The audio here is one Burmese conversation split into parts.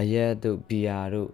အရက်တို့ဘီယာတို့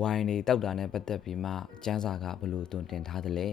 ဝိုင်းတွေတောက်တာနဲ့ပတ်သက်ပြီးမှကျန်းစာကဘလို့တွင်တင်ထားသလဲ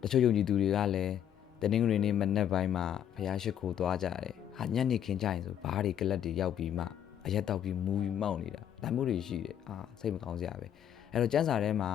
တချို့ယုံကြည်သူတွေကလည်းတနင်္ဂနွေနေ့မနက်ပိုင်းမှာဖျားရှိခိုးသွားကြတယ်ဟာညနေခင်းကြရင်ဆိုဘားတွေကလပ်တွေရောက်ပြီးမှအရက်တောက်ပြီးမူပြီးမောက်နေတာဒါမျိုးတွေရှိတယ်အာစိတ်မကောင်းစရာပဲအဲ့တော့ကျန်းစာထဲမှာ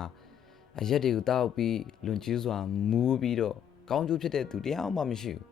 အရက်တွေကိုတောက်ပြီးလွန်ကျူးစွာမူပြီးတော့ကောင်းကျိုးဖြစ်တဲ့သူတရားမှမရှိဘူး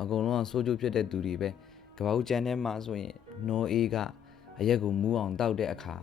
အကုန်လုံးကဆိုးကျိုးဖြစ်တဲ့သူတွေပဲကဘာဦးကျန်းထဲမှာဆိုရင်နော်အေးက အရက်ကိုမူးအောင်တောက်တဲ့အခါ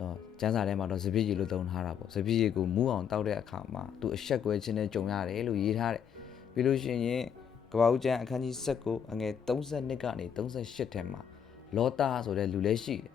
တော့ကျန်းစာထဲမှာတော့စပစ်ရီလို့သုံးထားတာပေါ့စပစ်ရီကိုမူးအောင်တောက်တဲ့အခါမှာသူအဆက်ကွဲခြင်းနဲ့ကြုံရတယ်လို့ရေးထားတယ်ပြီးလို့ရှိရင်ကပ္ပဦးကျန်းအခန်းကြီး7အငယ်32ကနေ38ထဲမှာလောတာဆိုတဲ့လူလည်းရှိတယ်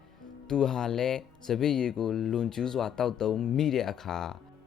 သူဟာလည်းစပစ်ရီကိုလွန်ကျူးစွာတောက်သုံးမိတဲ့အခါ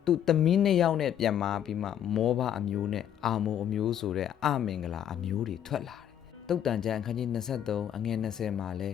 သူသမီးနှစ်ယောက်နဲ့ပြန်มาပြီးမှမောဘအမျိုးနဲ့အာမိုအမျိုးဆိုတဲ့အမင်္ဂလာအမျိုးတွေထွက်လာတယ်တုတ်တန်ကျန်အခန်းကြီး23အငယ်20မှာလဲ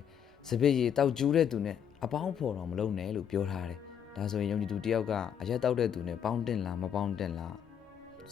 စပစ်ရီတောက်ကျူးတဲ့သူနဲ့အပေါင်းဖော်တော်မလုပ်နဲ့လို့ပြောထားတယ်ဒါဆိုရင်ယုံကြည်သူတယောက်ကအရက်တောက်တဲ့သူနဲ့ပေါင်းတင်လားမပေါင်းတင်လား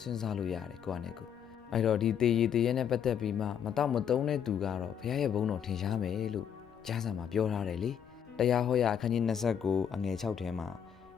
စဉ်းစားလို့ရတယ်ကိုယ့်အနေကိုအဲ့တော့ဒီတေရီတေရဲနဲ့ပတ်သက်ပြီးမှမတော့မတုံးတဲ့သူကတော့ဘုရားရဲ့ဘုန်းတော်ထင်ရှားမယ်လို့ကြားစာမှာပြောထားတယ်လေတရားဟောရာအခန်းကြီး29အငယ်6ထဲမှာ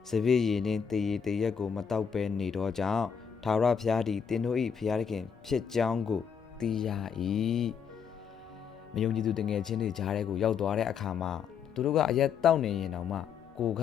စပည့်ရည်နှင့်တေရီတေရက်ကိုမတောက်ပဲနေတော့ကြောင့်သာရဘုရားသည်တင်းတို့ဤဘုရားသခင်ဖြစ်ကြောင်းကိုသိရ၏ မယုံကြည်သူတငယ်ချင်းတွေကြားထဲကိုရောက်သွားတဲ့အခါမှာသူတို့ကအရက်တောက်နေရင်တောင်မှကိုက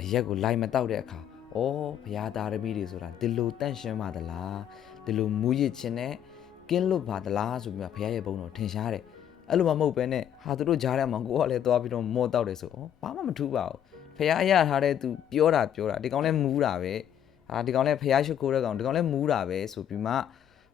အရက်ကိုလိုက်မတောက်တဲ့အခါဩဘုရားသားသမီးတွေဆိုတာဒီလိုတန့်ရှင်းပါသလားဒီလိုမူရစ်ခြင်းနဲ့ကင်းလွတ်ပါသလားဆိုပြီးမှဘုရားရဲ့ဘုန်းတော်ထင်ရှားတယ်အဲ့လိုမှမဟုတ်ပဲနဲ့ဟာသူတို့ကြားထဲမှာကိုကလည်းသွားပြီးတော့မော့တောက်တယ်ဆိုဩဘာမှမထူးပါဘူးဖះအရထားတဲ့သူပြောတာပြောတာဒီကောင်လည်းမူးတာပဲဟာဒီကောင်လည်းဖះရှိခိုးတဲ့ကောင်ဒီကောင်လည်းမူးတာပဲဆိုပြီးမှ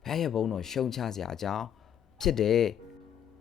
ဖះရဲ့ဘုန်းတော်ရှုံချစရာအကြောင်းဖြစ်တယ်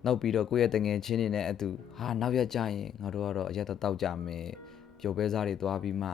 နောက်ပြီးတော့ကိုယ့်ရဲ့တငယ်ချင်းတွေနဲ့အတူဟာနောက်ရက်ကျရင်ငါတို့ကတော့အရက်တော့တောက်ကြမယ်ပျော်ပဲစားတွေသွားပြီးမှ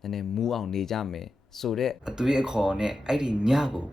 နည်းနည်းမူးအောင်နေကြမယ်ဆိုတော့အသွေးအခေါ်နဲ့အဲ့ဒီညကို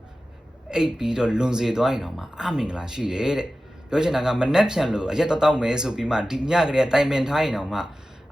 အိပ်ပြီးတော့လွန်စေသွားရင်တော့မှအမင်္ဂလာရှိတယ်တဲ့ပြောချင်တာကမနှက်ဖြန်လို့အရက်တော့တောက်မယ်ဆိုပြီးမှဒီညကလေးတိုင်ပင်ထားရင်တော့မှ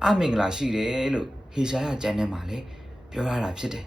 အမင်္ဂလာရှိတယ်လို့ဟေရှာယကျမ်းထဲမှာလည်းပြောရတာဖြစ်တယ်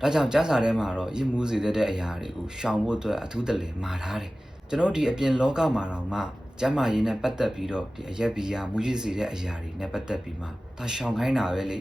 ဒါကြောင့်ကျမ်းစာထဲမှာတော့ရစ်မှုစေတဲ့အရာတွေကိုရှောင်ဖို့အတွက်အထူးတလဲမှာထားတယ်ကျွန်တော်တို့ဒီအပြင်လောကမှာတော့မှ ကျမ်းမာရေးနဲ့ပတ်သက်ပြီးတော့ဒီအရက်ဘီယာမူရစ်စေတဲ့အရာတွေနဲ့ပတ်သက်ပြီးမှဒါရှောင်ခိုင်းတာပဲလေ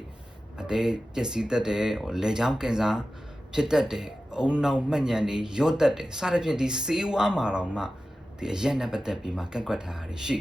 အသေးပျက်စီးတတ်တယ်ဟိုလေချောင်းကင်ဆာဖြစ်တတ်တယ်အုံနောက်မှတ်ညံတွေရော့တတ်တယ်စသဖြင့်ဒီဆေးဝါးမှာတော့မှဒီအရက်နဲ့ပတ်သက်ပြီးမှကန့်ကွက်ထားတာတွေရှိ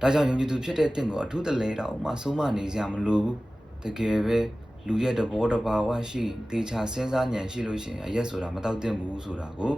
ဒါကြောင့်ယုံကြည်သူဖြစ်တဲ့တင့်ကိုအထူးတလဲတော့မှဆုံးမနေကြမလို့ဘူးတကယ်ပဲလူရဲ့တဘောတဘာဝရှိတေချာစဉ်းစားဉာဏ်ရှိလို့ရှိရင်အရက်ဆိုတာမတော့သင့်ဘူးဆိုတာကို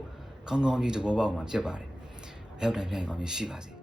ကောင်းကောင်းကြီးသဘောပေါက်မှာဖြစ်ပါတယ်အရောက်တိုင်းပြန်ကောင်းကြီးရှိပါစေ